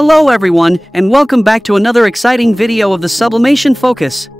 Hello everyone, and welcome back to another exciting video of the Sublimation Focus.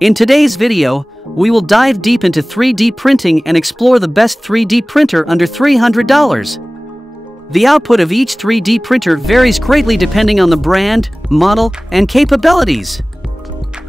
In today's video, we will dive deep into 3D printing and explore the best 3D printer under $300. The output of each 3D printer varies greatly depending on the brand, model, and capabilities.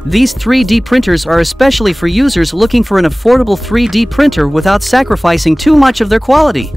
These 3D printers are especially for users looking for an affordable 3D printer without sacrificing too much of their quality.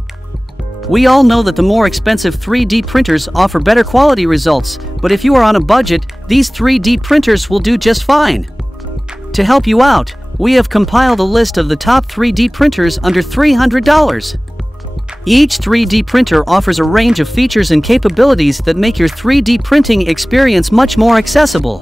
We all know that the more expensive 3D printers offer better quality results, but if you are on a budget, these 3D printers will do just fine. To help you out, we have compiled a list of the top 3D printers under $300. Each 3D printer offers a range of features and capabilities that make your 3D printing experience much more accessible.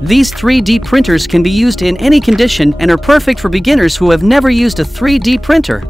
These 3D printers can be used in any condition and are perfect for beginners who have never used a 3D printer.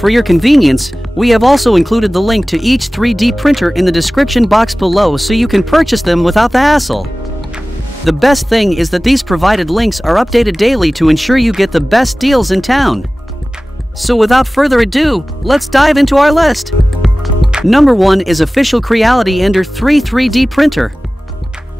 For your convenience, we have also included the link to each 3D printer in the description box below so you can purchase them without the hassle. The best thing is that these provided links are updated daily to ensure you get the best deals in town. So without further ado, let's dive into our list. Number 1 is Official Creality Ender 3 3D Printer.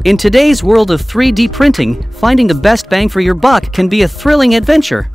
In today's world of 3D printing, finding the best bang for your buck can be a thrilling adventure.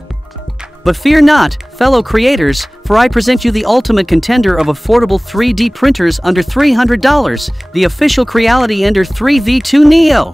But fear not, fellow creators, for I present you the ultimate contender of affordable 3D printers under $300, the official Creality Ender 3v2 Neo.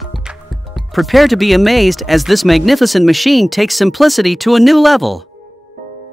Prepare to be amazed as this magnificent machine takes simplicity to a new level.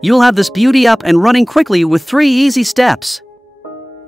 You'll have this beauty up and running quickly with three easy steps.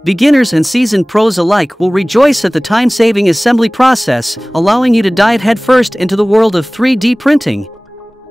Beginners and seasoned pros alike will rejoice at the time-saving assembly process, allowing you to dive headfirst into the world of 3D printing.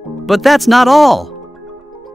But that's not all.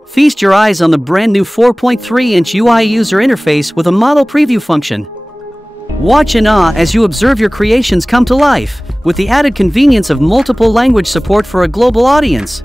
Feast your eyes on the brand new 4.3-inch UI user interface with a model preview function. Watch in awe as you observe your creations come to life, with the added convenience of multiple language support for a global audience.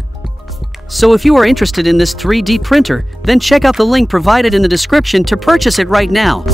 So if you are interested in this 3D printer, then check out the link provided in the description to purchase it right now.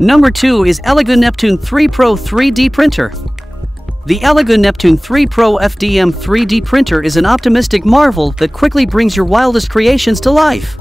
Number 2 is Elegoo Neptune 3 Pro 3D Printer. The Elegoo Neptune 3 Pro FDM 3D printer is an optimistic marvel that quickly brings your wildest creations to life.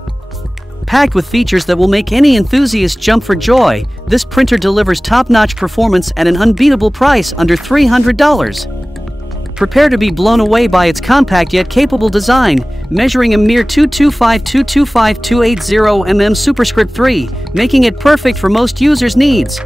Packed with features that will make any enthusiast jump for joy, this printer delivers top-notch performance at an unbeatable price under $300. Prepare to be blown away by its compact yet capable design, measuring a mere 225-225-280 mm superscript 3, making it perfect for most users' needs.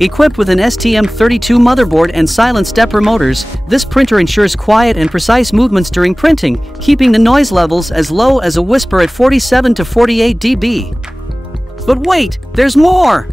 Equipped with an STM32 motherboard and silent stepper motors, this printer ensures quiet and precise movements during printing, keeping the noise levels as low as a whisper at 47 to 48 dB. But wait, there's more!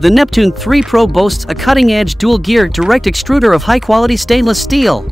The Neptune 3 Pro boasts a cutting-edge dual-gear direct extruder of high-quality stainless steel.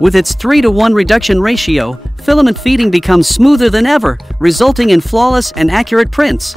With its 3 to 1 reduction ratio, filament feeding becomes smoother than ever, resulting in flawless and accurate prints.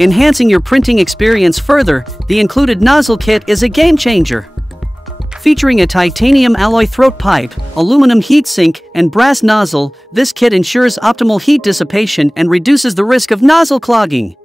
Enhancing your printing experience further, the included nozzle kit is a game changer. Featuring a titanium alloy throat pipe, aluminum heatsink, and brass nozzle, this kit ensures optimal heat dissipation and reduces the risk of nozzle clogging.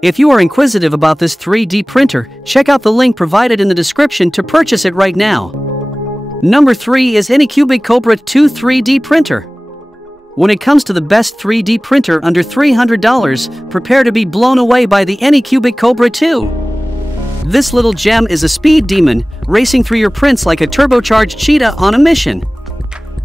If you are inquisitive about this 3D printer, check out the link provided in the description to purchase it right now. Number 3 is Anycubic Kobra 2 3D Printer. When it comes to the best 3D printer under $300, prepare to be blown away by the Anycubic Kobra 2. This little gem is a speed demon, racing through your prints like a turbocharged cheetah on a mission.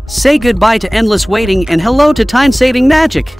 Say goodbye to endless waiting and hello to time-saving magic.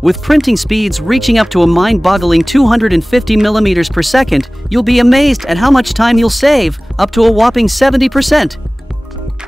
With printing speeds reaching up to a mind-boggling 250 millimeters per second, you'll be amazed at how much time you'll save, up to a whopping 70%.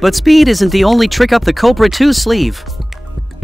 But speed isn't the only trick up the Kobra 2 sleeve.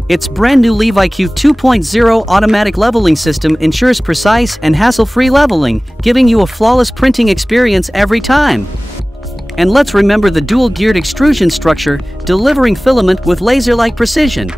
Its brand new LeviQ 2.0 automatic leveling system ensures precise and hassle-free leveling, giving you a flawless printing experience every time. And let's remember the dual-geared extrusion structure, delivering filament with laser-like precision.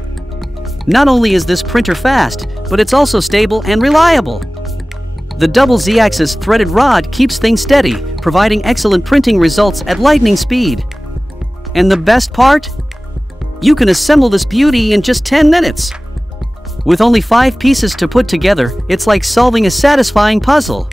Not only is this printer fast, but it's also stable and reliable. The double Z-axis threaded rod keeps things steady, providing excellent printing results at lightning speed. And the best part? You can assemble this beauty in just 10 minutes. With only 5 pieces to put together, it's like solving a satisfying puzzle.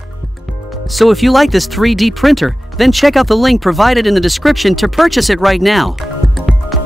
So if you like this 3D printer, then check out the link provided in the description to purchase it right now.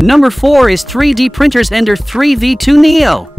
Number 4 is 3D Printers Ender 3v2 Neo.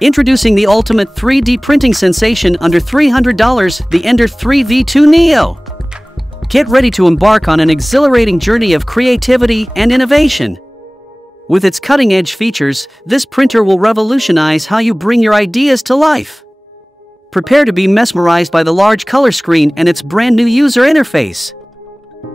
Introducing the ultimate 3D printing sensation under $300, the Ender 3v2 Neo. Get ready to embark on an exhilarating journey of creativity and innovation. With its cutting-edge features, this printer will revolutionize how you bring your ideas to life. Prepare to be mesmerized by the large color screen and its brand new user interface.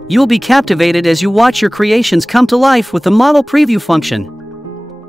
You'll be captivated as you watch your creations come to life with the model preview function.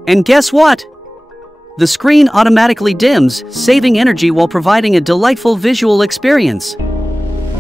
And guess what? The screen automatically dims, saving energy while providing a delightful visual experience.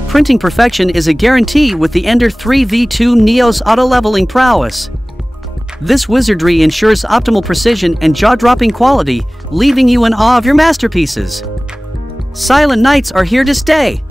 Printing perfection is a guarantee with the Ender 3v2 Neo's auto-leveling prowess. This wizardry ensures optimal precision and jaw-dropping quality, leaving you in awe of your masterpieces. Silent nights are here to stay.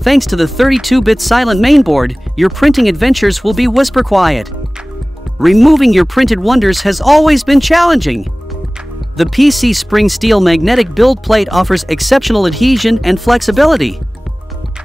Thanks to the 32-bit silent mainboard, your printing adventures will be whisper quiet. Removing your printed wonders has always been challenging. The PC Spring Steel magnetic build plate offers exceptional adhesion and flexibility.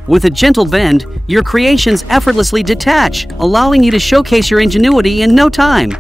With a gentle bend, your creations effortlessly detach, allowing you to showcase your ingenuity in no time.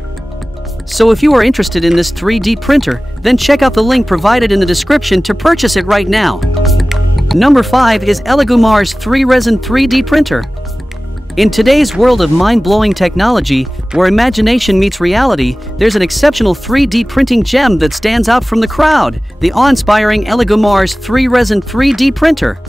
So if you are interested in this 3D printer, then check out the link provided in the description to purchase it right now. Number 5 is Elegoo Mars 3 Resin 3D Printer. In today's world of mind-blowing technology, where imagination meets reality, there's an exceptional 3D printing gem that stands out from the crowd, the awe-inspiring Elegoo Mars 3 Resin 3D printer.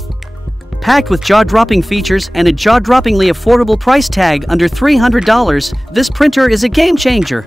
Packed with jaw-dropping features and a jaw-droppingly affordable price tag under $300, this printer is a game-changer.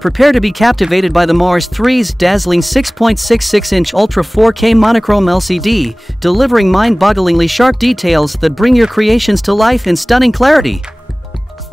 Prepare to be captivated by the Mars 3's dazzling 6.66-inch Ultra 4K monochrome LCD, delivering mind-bogglingly sharp details that bring your creations to life in stunning clarity.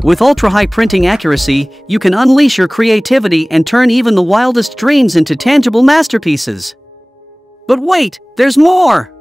With ultra-high printing accuracy, you can unleash your creativity and turn even the wildest dreams into tangible masterpieces. But wait, there's more!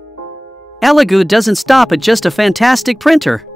Elegoo doesn't stop at just a fantastic printer.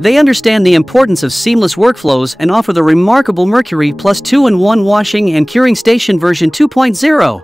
They understand the importance of seamless workflows and offer the remarkable Mercury Plus 2-in-1 washing and curing station version 2.0.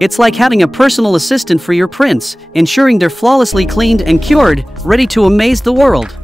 It's like having a personal assistant for your prints, ensuring they're flawlessly cleaned and cured, ready to amaze the world.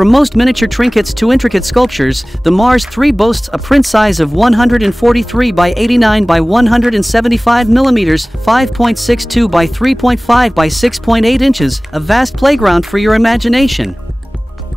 From most miniature trinkets to intricate sculptures, the Mars 3 boasts a print size of 143 by 89 by 175 millimeters, 5.62 by 3.5 by 6.8 inches, a vast playground for your imagination.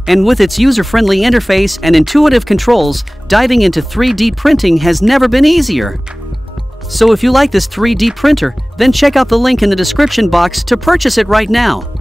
And with its user-friendly interface and intuitive controls, diving into 3D printing has never been easier. So if you like this 3D printer, then check out the link in the description box to purchase it right now.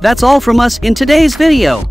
That's all from us in today's video.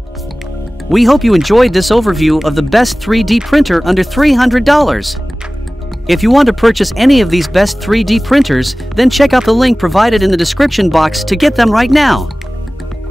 We hope you enjoyed this overview of the best 3D printer under $300. If you want to purchase any of these best 3D printers, then check out the link provided in the description box to get them right now.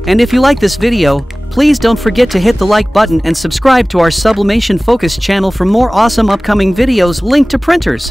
And if you like this video, Please don't forget to hit the like button and subscribe to our Sublimation Focus channel for more awesome upcoming videos linked to printers.